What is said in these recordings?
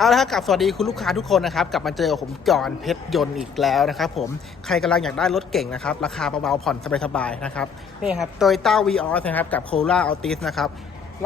เอาละครับกับสวัสดีคุณลูกค้าทุกคนนะครับกลับมาเจอกับผมจอนเพชรยนต์อีกแล้วนะครับผมใครกำลังอยากได้รถเก่งนะครับ ราคาเบาๆผ่อนสบายๆนะครับนี่ครับโตโยต้าวีออสนะครับกับโคล่าอัลติสนะครับ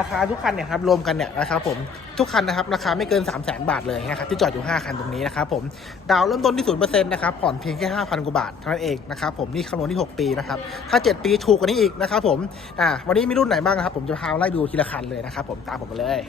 ราคาทุกคันเนี่ยครับรวมกันเนี่ยนะครับผมทุกคันนะครับราคาไม่เกิน 3 0 0 0 0 0 บาทเลยนะครับที่จอดอยู่ 5 คันตรงนี้นะครับผมดาวเริ่มต้นที่0%นะครับผ่อนเพียงแค่ 5,000 กว่าบาทเท่านั้นเองนะครับผมนี่คำนวณที่ 6 ปีนะครับถ้า 7 ปีถูกกว่านี้อีกนะครับผมอ่าวันนี้มีรุ่นไหนบ้างนะครับผมจะพามาไล่ดูทีละคันเลยนะครับผมตามผมมาเลย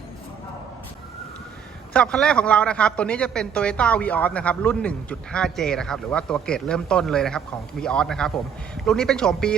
สำหรับคันแรกของเรานะครับ ตัวนี้จะเป็น Toyota Vios นะครับ รุ่น 1.5J นะครับ หรือว่าตัวเกรดเริ่มต้นเลยนะครับของ Vios นะครับผม รุ่นนี้เป็นโฉมปี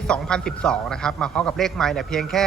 2012 นะครับ มาพร้อมกับเลขไมล์เนี่ยเพียงแค่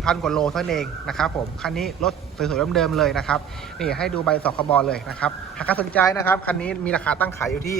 164,000 กว่าโลเท่านั้นเองนะครับผม คันนี้รถสวยๆเดิมๆเลยนะครับ นี่ให้ดูใบสคบเลยนะครับ หากใครสนใจนะครับ คันนี้มีราคาตั้งขายอยู่ที่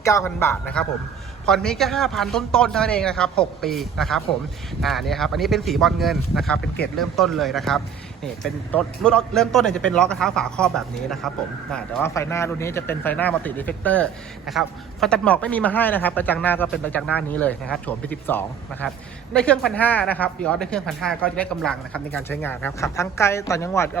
249,000 บาทนะครับผม ผ่อนเพียงแค่ 5,000 ต้นๆเท่านั้นเองนะครับ 6 ปีนะครับผม อ่าเนี่ยครับ อันนี้เป็นสีบอลเงินนะครับ เป็นเกรดเริ่มต้นเลยนะครับ นี่เป็นรถรุ่นเริ่มต้นเนี่ยจะเป็นล้อกระทะฝาครอบแบบนี้นะครับผมแต่ว่าไฟหน้ารุ่นนี้จะเป็นไฟหน้ามัลติดีเฟกเตอร์นะครับไฟตัดหมอกไม่มีมาให้นะครับกระจังหน้าก็เป็นกระจังหน้านี้เลยนะครับโฉมปี12นะครับได้เครื่องพันห้านะครับยอดได้เครื่องพันห้าก็จะได้กำลังนะครับในการใช้งานนะครับขับทั้งไกลต่างจังหวัดอะ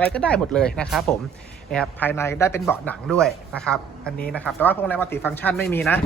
ไรก็ได้หมดเลยนะครับผมนะครับภายในได้เป็นเบาะหนังด้วยนะครับ อันนี้นะครับ แต่ว่าพวงมาลัยมัลติฟังก์ชันไม่มีนะ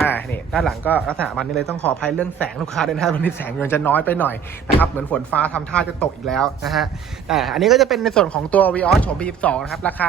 อ่า นี่ ด้านหลังก็ลักษณะมันนี่เลยต้องขออภัยเรื่องแสงลูกค้าด้วยนะวันนี้แสงมันจะน้อยไปหน่อยนะครับ เหมือนฝนฟ้าทำท่าจะตกอีกแล้วนะฮะ แต่อันนี้ก็จะเป็นในส่วนของตัว v ีออสโฉมปี12นะครับ ราคา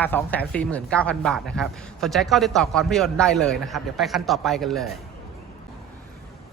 249,000 บาทนะครับ สนใจก็ติดต่อกรพยนต์ได้เลยนะครับ เดี๋ยวไปคันต่อไปกันเลย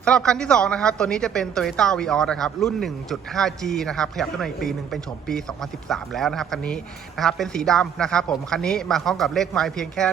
สำหรับคันที่ 2 นะครับ ตัวนี้จะเป็น Toyota v ีออสนะครับ รุ่น 1.5G นะครับ ขยับขึ้นมาอีกปีหนึ่งเป็นโฉมปี 2013 แล้วนะครับ คันนี้นะครับ เป็นสีดำนะครับผม คันนี้มาพร้อมกับเลขไมล์เพียงแค่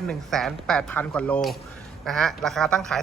18,000 กว่าโล นะฮะราคาตั้งขาย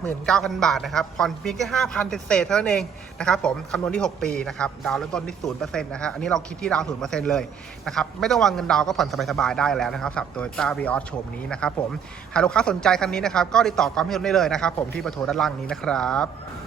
289,000 บาทนะครับผ่อนเพียงแค่ 5,000เศษเท่านั้นเองนะครับผมคำนวณที่ 6 ปีนะครับดาวเริ่มต้นที่0%นะฮะอันนี้เราคิดที่ดาวน์0%เลยนะครับไม่ต้องวางเงินดาวก็ผ่อนสบายๆได้แล้วนะครับสำหรับตัวต้าวีออสโฉมนี้นะครับผมหากลูกค้าสนใจคันนี้นะครับก็ติดต่อกรมพิยนต์ได้เลยนะครับผมที่ประโทรด้านล่างนี้นะครับ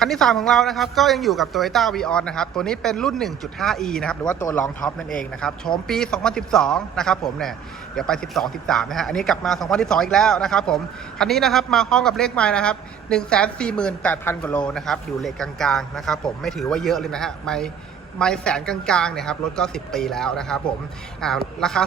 คันที่ 3 ของเรานะครับก็ยังอยู่กับ Toyota Vios นะครับตัวนี้เป็นรุ่น 1.5e นะครับหรือว่าตัวลองท็อปนั่นเองนะครับโฉมปี 2012 นะครับผมเนี่ยเดี๋ยวไป 12 13 นะฮะอันนี้กลับมา 2012 อีกแล้วนะครับผมคันนี้นะครับมาห้องกับเลขไม้นะครับ 148,000กว่าโลนะครับอยู่เลขกลางๆนะครับผมไม่ถือว่าเยอะเลยนะฮะไม่ ไม่แสนกลางๆเนี่ยครับรถก็ 10 ปีแล้วนะครับผมอ่าราคา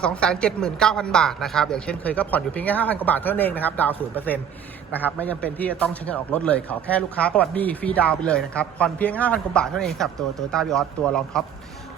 279,000 บาทนะครับอย่างเช่นเคยก็ผ่อนอยู่เพียงแค่5,000กว่าบาทเท่านั้นเองนะครับดาวน์0%นต์นะครับไม่จำเป็นที่จะต้องใช้เงินออกรถเลยขอแค่ลูกค้าประวัติดีฟรีดาวไปเลยนะครับผ่อนเพียง 5,000กว่าบาทเท่านั้นเองสำหรับตัวโตโยต้าวีออสตัวรองท็อป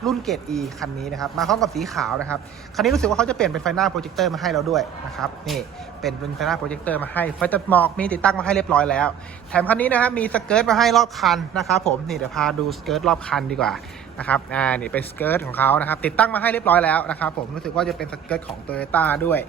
รุ่นเกรด E คันนี้นะครับ มาพร้อมกับสีขาวนะครับ คันนี้รู้สึกว่าเขาจะเปลี่ยนเป็นไฟหน้าโปรเจคเตอร์มาให้เราด้วยนะครับ นี่ เป็นเป็นไฟหน้าโปรเจคเตอร์มาให้ ไฟตัดหมอกมีติดตั้งมาให้เรียบร้อยแล้ว แถมคันนี้นะครับ มีสเกิร์ตมาให้รอบคันนะครับผม นี่เดี๋ยวพาดูสเกิร์ตรอบคันดีกว่า นะครับ อ่า นี่เป็นสเกิร์ตของเขานะครับ ติดตั้งมาให้เรียบร้อยแล้วนะครับ ผมรู้สึกว่าจะเป็นสเกิร์ตของ Toyota ด้วย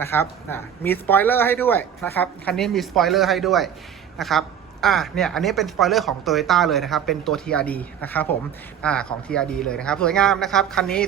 นะครับ อ่า มีสปอยเลอร์ให้ด้วยนะครับ คันนี้มีสปอยเลอร์ให้ด้วยนะครับอ่าเนี่ยอันนี้เป็นสปอยเลอร์ของ Toyota เลยนะครับ เป็นตัว TRD นะครับผมอ่าของ TRD เลยนะครับ สวยงามนะครับ คันนี้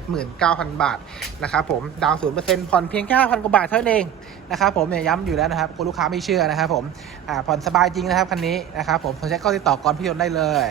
279,000 บาทนะครับผมดาวน์0%ผ่อนเพียงแค่5,000กว่าบาทเท่านั้นเองนะครับผมเนี่ยย้ำอยู่แล้วนะครับคุณลูกค้าไม่เชื่อนะครับผมอ่าผ่อนสบายจริงนะครับคันนี้นะครับผมสนใจก็ติดต่อกรพิยนต์ได้เลย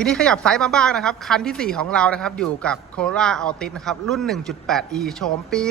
ทีนี้ขยับไซส์มาบ้างนะครับ คันทีสี่4 ของเรานะครับ อยู่กับ c o r o l a Altis นะครับ รุ่น 1.8e โฉมปี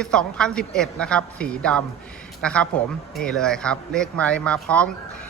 2011 นะครับ สีดำนะครับผม นี่เลยครับ เลขไมล์มาพร้อม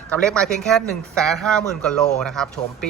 กับเลขไมล์เพียงแค่ 150,000กว่าโลนะครับ โฉมปี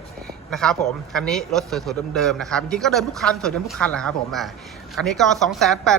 11 นะครับผม คันนี้รถสวยๆเดิมๆนะครับ จริงๆก็เดิมทุกคันสวยเดิมทุกคันแหละครับผมอ่าคันนี้ก็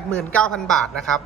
289,000 บาทนะครับ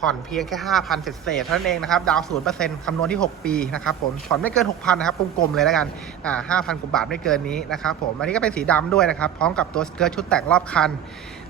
ผ่อนเพียงแค่ 5,000 เศษๆเท่านั้นเองนะครับ ดาวศูนย์เปอร์เซ็นต์คำนวณที่ 6 ปีนะครับผม ผ่อนไม่เกิน 6,000 นะครับ กลมๆ เลยแล้วกัน อ่า 5,000 กว่าบาทไม่เกินนี้นะครับผม อันนี้ก็เป็นสีดำด้วยนะครับ พร้อมกับตัวสเกิร์ตชุดแต่งรอบคัน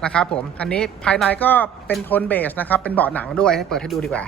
นะครับผมคันนี้ภายในก็เป็นโทนเบสนะครับ เป็นเบาะหนังด้วย ให้เปิดให้ดูดีกว่า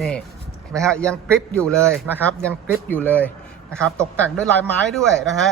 นี่เห็นไหมฮะ ยังกริปอยู่เลยนะครับ ยังกริปอยู่เลยนะครับ ตกแต่งด้วยลายไม้ด้วยนะฮะ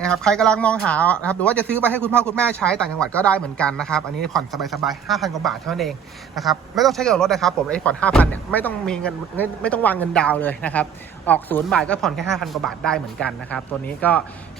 นะครับใครกำลังมองหานะครับหรือว่าจะซื้อไปให้คุณพ่อคุณแม่ใช้ต่างจังหวัดก็ได้เหมือนกันนะครับ อันนี้ผ่อนสบายๆ5,000กว่าบาทเท่านั้นเองนะครับไม่ต้องใช้เงินออกรถนะครับผมไอ้ผ่อน5,000เนี่ยไม่ต้องมีเงินไม่ต้องวางเงินดาวเลยนะครับออกศูนย์บาทก็ผ่อนแค่5,000กว่าบาทได้เหมือนกันนะครับตัวนี้ก็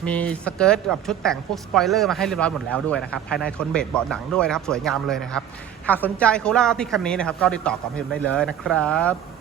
มีสเกิร์ตแบบชุดแต่งพวกสปอยเลอร์มาให้เรียบร้อยหมดแล้วด้วยนะครับภายในทนเบสเบาะหนังด้วยนะครับสวยงามเลยนะครับหากสนใจโคล่าที่คันนี้นะครับก็ติดต่อกับพิมได้เลยนะครับ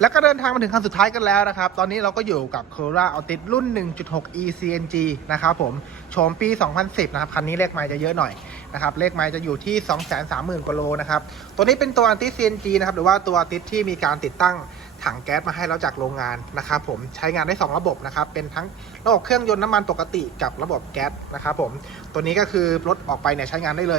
แล้วก็เดินทางมาถึงคันสุดท้ายกันแล้วนะครับ ตอนนี้เราก็อยู่กับ c o r o l a Altis รุ่น 1.6 e CNG นะครับผม โฉมปี 2010 นะครับ คันนี้เลขไมล์จะเยอะหน่อยนะครับ เลขไม้จะอยู่ที่ 230,000 กว่าโลนะครับ ตัวนี้เป็นตัวอันติ CNG นะครับ หรือว่าตัวติที่มีการติดตั้ง ถังแก๊สมาให้แล้วจากโรงงานนะครับผมใช้งานได้ 2 ระบบนะครับเป็นทั้งระบบเครื่องยนต์น้ำมันปกติกับระบบแก๊สนะครับผมตัวนี้ก็คือรถออกไปเนี่ยใช้งานได้เลย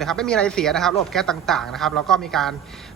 นะครับ ไม่มีอะไรเสียนะครับระบบแก๊สต่างๆนะครับแล้วก็มีการ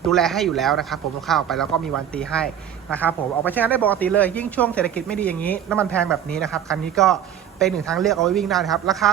ดูแลให้อยู่แล้วนะครับ ผมลูกค้าออกไปแล้วก็มีวันตีให้นะครับผมออกไปใช้งานได้ปกติเลย ยิ่งช่วงเศรษฐกิจไม่ดีอย่างนี้น้ำมันแพงแบบนี้นะครับคันนี้ก็เป็นหนึ่งทางเลือกเอาไว้วิ่งได้นะครับ ราคา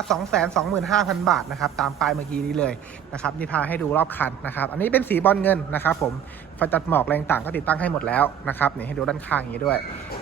225,000 บาทนะครับตามป้ายเมื่อกี้นี้เลยนะครับนี่พาให้ดูรอบคันนะครับ อันนี้เป็นสีบอลเงินนะครับผมไฟตัดหมอกแรงต่างก็ติดตั้งให้หมดแล้วนะครับนี่ให้ดูด้านข้างอย่างนี้ด้วย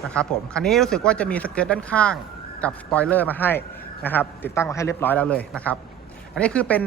นะครับผมคันนี้รู้สึกว่าจะมีสเกิร์ตด้านข้างกับสปอยเลอร์มาให้นะครับติดตั้งมาให้เรียบร้อยแล้วเลยนะครับอันนี้คือเป็น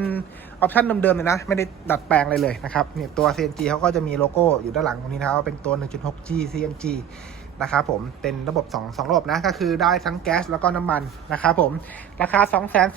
ออปชันเดิมๆเลยนะ ไม่ได้ดัดแปลงอะไรเลยนะครับเนี่ยตัว CNG เขาก็จะมีโลโก้อยู่ด้านหลังตรงนี้นะว่าเป็นตัว 1.6G CNG นะครับผมเป็นระบบ2 2ระบบนะก็คือได้ทั้งแก๊สแล้วก็น้ำมันนะครับผมราคา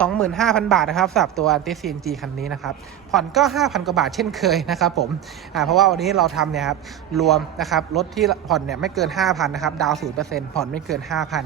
225,000 บาทนะครับสำหรับตัว Anti CNG คันนี้นะครับผ่อนก็ 5,000 กว่าบาทเช่นเคยนะครับผมอ่าเพราะว่าวันนี้เราทำเนี่ยครับรวมนะครับรถที่ผ่อนเนี่ยไม่เกิน 5,000นะครับดาวศูนย์เปอร์เซ็นต์ผ่อนไม่เกิน 5,000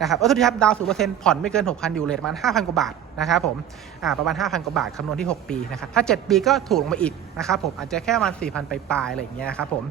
นะครับเออทุกทีครับดาวศูนย์เปอร์เซ็นต์ผ่อนไม่เกิน 6,000อยู่เลยประมาณ5,000 กว่าบาทนะครับผมอ่าประมาณ 5,000 กว่าบาทคำนวณที่ 6 ปีนะครับถ้า 7 ปีก็ถูกลงมาอีกนะครับผมอาจจะแค่ประมาณ4,000ไปปลายๆอะไรอย่างเงี้ยครับผม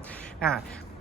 อ่า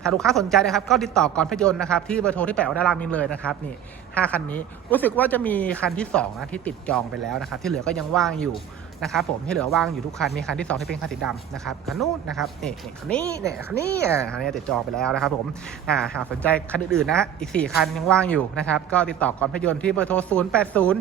ถ้าลูกค้าสนใจนะครับ ก็ติดต่อก่อนพยนต์นะครับ ที่เบอร์โทรที่แปะไว้ด้านล่างนี้เลยนะครับนี่ห้าคันนี้รู้สึกว่าจะมีคันที่2นะที่ติดจองไปแล้วนะครับ ที่เหลือก็ยังว่างอยู่ นะครับผมที่เหลือว่างอยู่ทุกคันมีคันที่2ที่เป็นคันสีดำนะครับคันนู้นนะครับนี่นี่คันนี้เนี่ยคันนี้อ่าคันนี้ติดจองไปแล้วนะครับผมอ่าหากสนใจคันอื่นๆนะอีก 4 คันยังว่างอยู่นะครับก็ติดต่อก่อนพยนต์ที่เบอร์โทร 0 8 0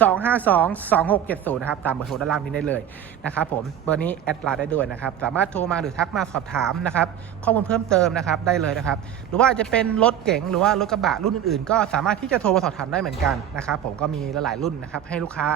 2 5 2 2 6 7 0 นะครับตามเบอร์โทรด้านล่างนี้ได้เลยนะครับผมเบอร์นี้แอดไลน์ได้ด้วยนะครับสามารถโทรมาหรือทักมาสอบถามนะครับข้อมูลเพิ่มเติมนะครับได้เลยนะครับหรือว่าจะเป็นรถเก๋งหรือว่ารถกระบะรุ่นอื่นๆ ก็สามารถที่จะโทรมาสอบถามได้เหมือนกันนะครับผมก็มีหลายๆรุ่นนะครับให้ลูกค้า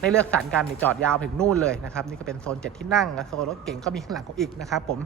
ได้เลือกสรรกันจอดยาวถึงนู่นเลยนะครับนี่ก็เป็นโซนเจ็ดที่นั่งโซนรถเก่งก็มีข้างหลังของอีกนะครับผม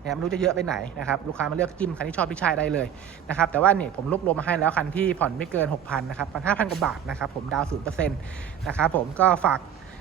เนี่ยไม่รู้จะเยอะไปไหนนะครับลูกค้ามาเลือกจิ้มคันที่ชอบที่ใช่ได้เลยนะครับแต่ว่านี่ผมรวบรวมมาให้แล้วคันที่ผ่อนไม่เกิน 6,000นะครับพันห้าพันกว่าบาทนะครับผมดาวศูนย์เปอร์เซ็นต์นะครับผมก็ฝาก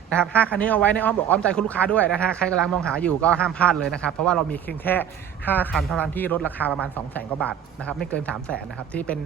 นะครับห้าคันนี้เอาไว้ในอ้อมบอกอ้อมใจคุณลูกค้าด้วยนะฮะใครกำลังมองหาอยู่ก็ห้ามพลาดเลยนะครับ เพราะว่าเรามีเพียงแค่ 5 คันเท่านั้นที่ลดราคาประมาณ 2 0 0 0 0 0กว่าบาทนะครับไม่เกิน 3 0 0 0 0นนะครับที่เป็น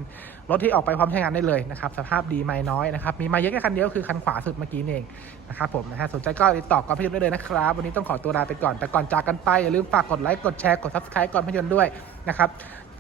รถที่ออกไปพร้อมใช้งานได้เลยนะครับสภาพดีไม่น้อยนะครับมีมาเยอะแค่คันเดียวคือคันขวาสุดเมื่อกี้เองนะครับผมนะฮะสนใจก็ติดต่อก่อนพยนต์ได้เลยนะครับวันนี้ต้องขอตัวลาไปก่อนแต่ก่อนจากกันไปอย่าลืมฝากกดไลค์กดแชร์กด subscribe ก่อนพยนต์ด้วยนะครับ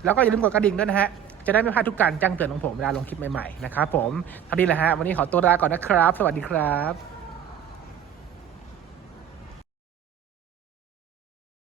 แล้วก็อย่าลืมกดกระดิ่งด้วยนะฮะจะได้ไม่พลาดทุกการแจ้งเตือนของผมเวลาลงคลิปใหม่ๆนะครับผมเท่านี้แหละฮะวันนี้ขอตัวลาก่อนนะครับ สวัสดีครับ